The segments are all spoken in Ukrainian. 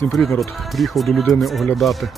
Всім привіт, народ. Приїхав до людини оглядати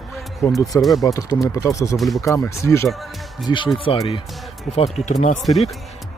Honda CRV. Багато хто мене питався за вольвиками. Свіжа зі Швейцарії. По факту 13 рік.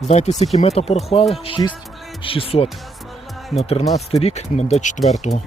Знаєте, скільки мета порахували? 6600. На 13 рік на D4.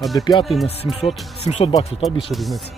А D5 на 700, 700 баксів, та більше різниця.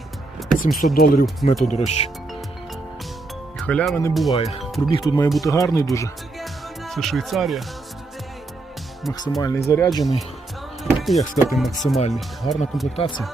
700 доларів мето дорожче. І халяви не буває. Пробіг тут має бути гарний дуже. Це Швейцарія. Максимальний заряджений. Як сказати, максимальний. Гарна комплектація.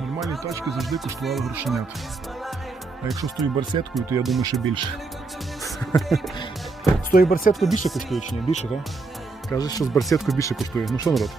Нормальні тачки завжди коштували грошенят. А якщо з тою барсеткою, то я думаю, що більше. З тою барсеткою більше коштує чи ні? Більше, так? Каже, що з барсеткою більше коштує. Ну що, народ?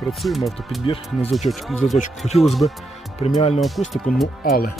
Працюємо, автопідбір на зв'язочку. Хотілося б преміальну акустику, ну але.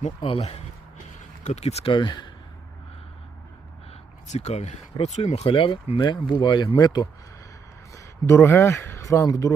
Ну але. Катки цікаві. Цікаві. Працюємо, халяви не буває. Мито дороге, франк дорогий.